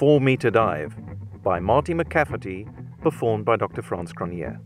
4 meter dive by Marty McCafferty, performed by Dr. Frans Cronje.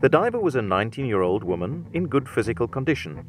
The diver was a 19 year old woman in good physical condition.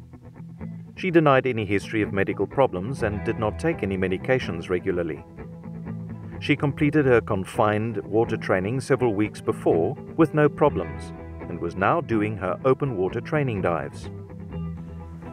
She denied any history of medical problems and did not take any medications regularly. She completed her confined water training several weeks before with no problems and was now doing her open water training dives.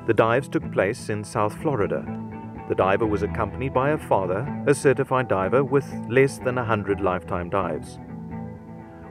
The dives took place in South Florida. The diver was accompanied by her father, a certified diver with less than 100 lifetime dives.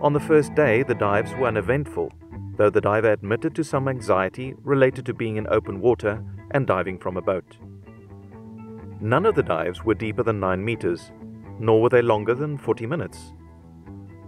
On the first day, the dives were uneventful, though the diver admitted to some anxiety related to being in open water and diving from a boat. None of the dives were deeper than 9 meters, nor were they longer than 40 minutes.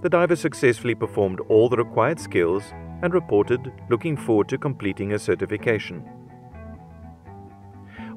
The diver successfully performed all the required skills and reported looking forward to completing a certification.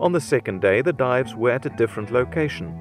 On the second day, the dives were at a different location.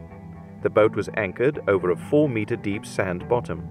The boat was anchored over a 4 meter deep sand bottom.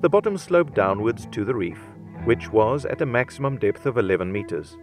The bottom sloped downwards to the reef, which was at a maximum depth of 11 meters.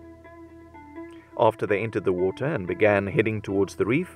After they entered the water and began heading towards the reef,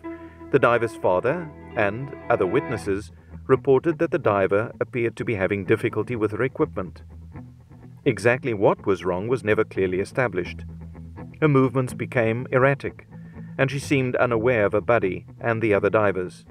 the diver's father and other witnesses reported that the diver appeared to be having difficulty with her equipment. Exactly what was wrong was never clearly established. Her movements became erratic, and she seemed unaware of her buddy and the other divers.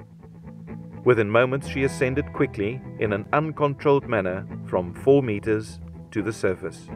Within moments, she ascended quickly in an uncontrolled manner from four meters to the surface.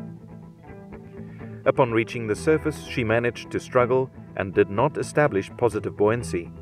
Upon reaching the surface, she managed to struggle and did not establish positive buoyancy.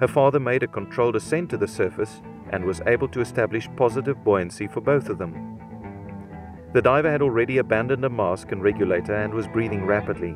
Her father made a controlled ascent to the surface and was able to establish positive buoyancy for both of them. The diver had already abandoned a mask and regulator and was breathing rapidly.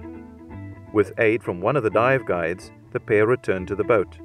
With aid from one of the dive guides, the pair returned to the boat.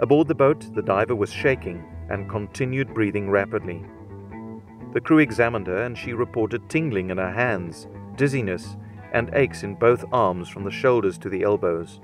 Aboard the boat, the diver was shaking and continued breathing rapidly. The crew examined her and she reported tingling in her hands, dizziness, and aches in both arms from the shoulders to the elbows.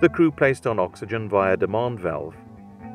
The crew placed on oxygen via demand valve.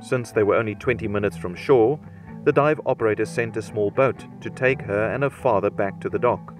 Since they were only 20 minutes from shore, the dive operator sent a small boat to take her and her father back to the dock.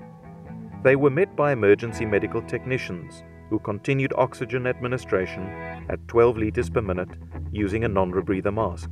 They were met by emergency medical technicians who continued oxygen administration at 12 liters per minute using a non rebreather mask.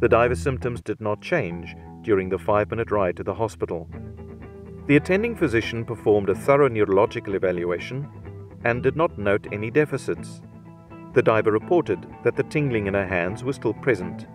The diver's symptoms did not change during the five minute ride to the hospital. The attending physician performed a thorough neurological evaluation and did not note any deficits. The diver reported that the tingling in her hands was still present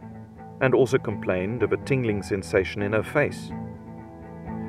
and also complained of a tingling sensation in her face.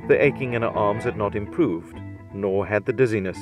The aching in her arms had not improved, nor had the dizziness.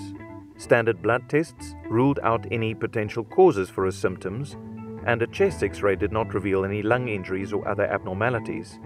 Standard blood tests ruled out any potential causes for her symptoms, and a chest x ray did not reveal any lung injuries or other abnormalities.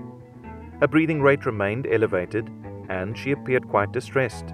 Her breathing rate remained elevated, and she appeared quite distressed.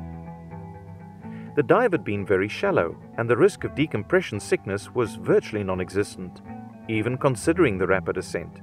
The dive had been very shallow, and the risk of decompression sickness was virtually non existent, even considering the rapid ascent.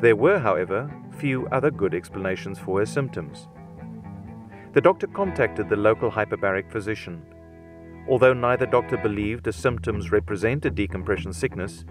There were, however, few other good explanations for her symptoms. The doctor contacted the local hyperbaric physician. Although neither doctor believed the symptoms represented decompression sickness,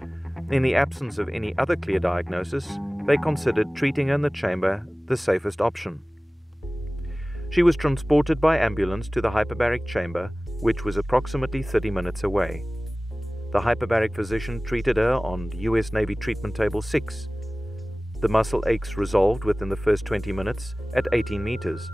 in the absence of any other clear diagnosis, they considered treating her in the chamber the safest option. She was transported by ambulance to the hyperbaric chamber, which was approximately 30 minutes away. The hyperbaric physician treated her on US Navy Treatment Table 6 the muscle aches resolved within the first 20 minutes at 18 meters.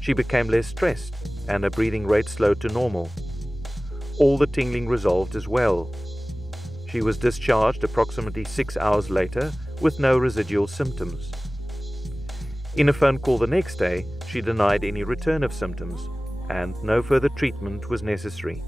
She became less stressed and her breathing rate slowed to normal. All the tingling resolved as well. She was discharged approximately six hours later with no residual symptoms. In a phone call the next day, she denied any return of symptoms and no further treatment was necessary.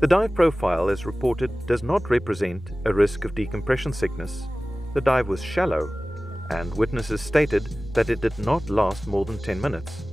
The dive profile, as reported, does not represent a risk of decompression sickness the dive was shallow, and witnesses stated that it did not last more than 10 minutes.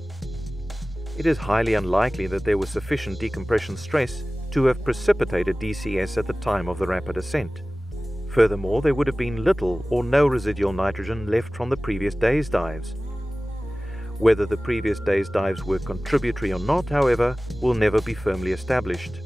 It is highly unlikely that there was sufficient decompression stress to have precipitated DCS at the time of the rapid ascent. Furthermore, there would have been little or no residual nitrogen left from the previous day's dives. Whether the previous day's dives were contributory or not, however, will never be firmly established.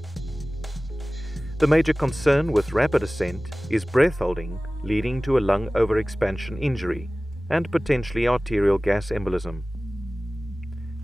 The major concern with rapid ascent is breath holding, leading to a lung overexpansion injury and potentially arterial gas embolism.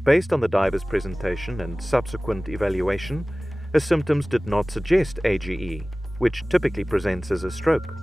Based on the diver's presentation and subsequent evaluation, Her symptoms did not suggest AGE, which typically presents as a stroke.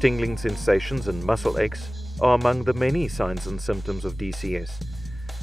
Tingling sensations and muscle aches are among the many signs and symptoms of DCS,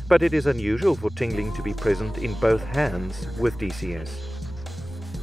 but it is unusual for tingling to be present in both hands with DCS.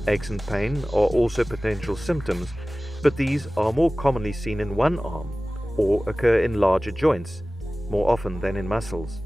Aches and pain are also potential symptoms, but these are more commonly seen in one arm or occur in larger joints, more often than in muscles.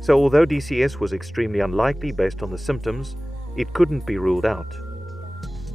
So, although DCS was extremely unlikely based on the symptoms, it couldn't be ruled out.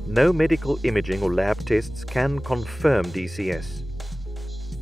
No medical imaging or lab tests can confirm DCS.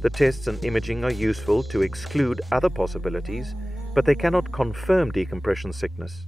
The tests and imaging are useful to exclude other possibilities, but they cannot confirm decompression sickness.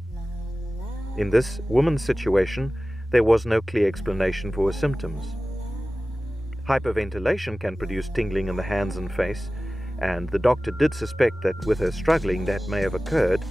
In this woman's situation, there was no clear explanation for her symptoms. Hyperventilation can produce tingling in the hands and face, and the doctor did suspect that with her struggling that may have occurred,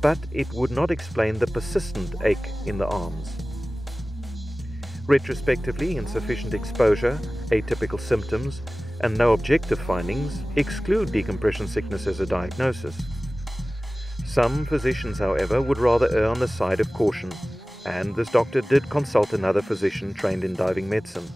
but it would not explain the persistent ache in the arms. Retrospectively, insufficient exposure, atypical symptoms, and no objective findings exclude decompression sickness as a diagnosis. Some physicians, however, would rather err on the side of caution, and this doctor did consult another physician trained in diving medicine.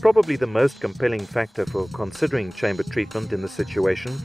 Probably the most compelling factor for considering chamber treatment in the situation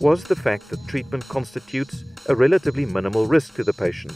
was the fact that treatment constitutes a relatively minimal risk to the patient.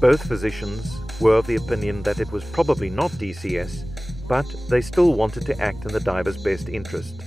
Both physicians were of the opinion that it was probably not DCS, but they still wanted to act in the diver's best interest.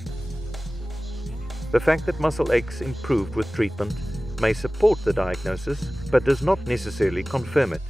The fact that muscle aches improved with treatment may support the diagnosis, but does not necessarily confirm it.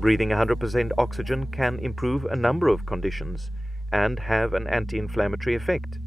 Breathing 100% oxygen can improve a number of conditions, and have an anti inflammatory effect,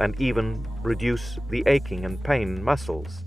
and even reduce the aching and pain muscles.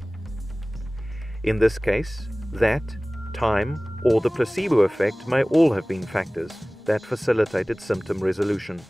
In this case, that, time, or the placebo effect may all have been factors that facilitated symptom resolution.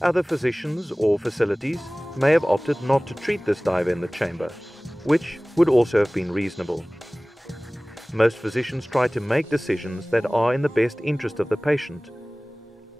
Other physicians or facilities may have opted not to treat this diver in the chamber, which would also have been reasonable. Most physicians try to make decisions that are in the best interest of the patient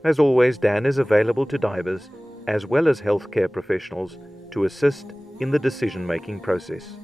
as always, DAN is available to divers as well as healthcare professionals to assist in the decision making process.